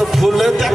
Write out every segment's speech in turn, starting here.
असं बोललं त्या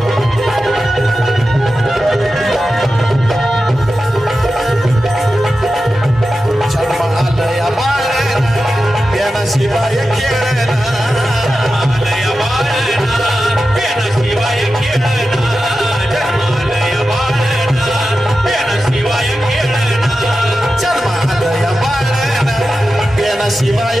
शिवाय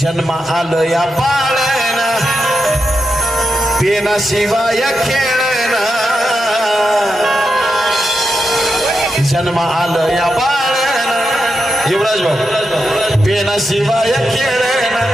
जन्म आलं या पाळणा पेना शिवाय खेळणा जन्म आलं या पाळणा युवराज भाऊ पेना शिवाय खेळणा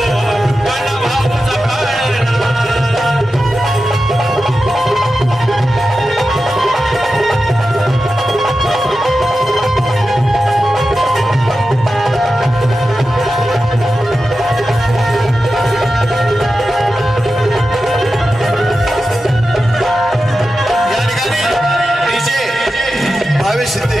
सिद्धे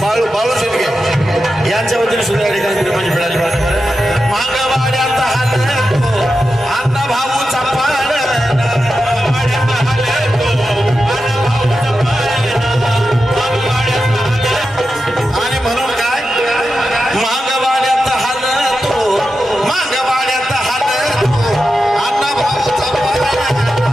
बाळू बाळू शेटगे यांच्या वतीने सुद्धा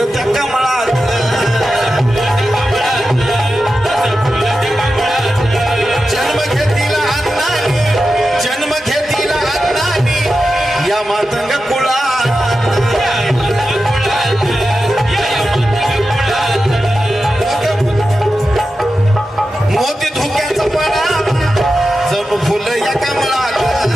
Eu malah.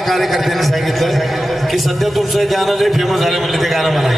काही कार्यकर्त्यांनी सांगितलं की सध्या तुमचं गाणं जे फेमस झालं म्हणलं ते गाणं म्हणा.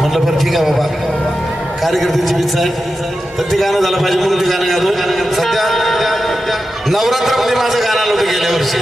म्हणलं बरं ठीक आहे बाबा. कार्यकर्त्यांची इच्छा आहे. तर ते गाणं झालं पाहिजे म्हणून ते गाणं गातो. सध्या नवरात्रामध्ये माझं गाणं आलं होतं गेल्या वर्षी.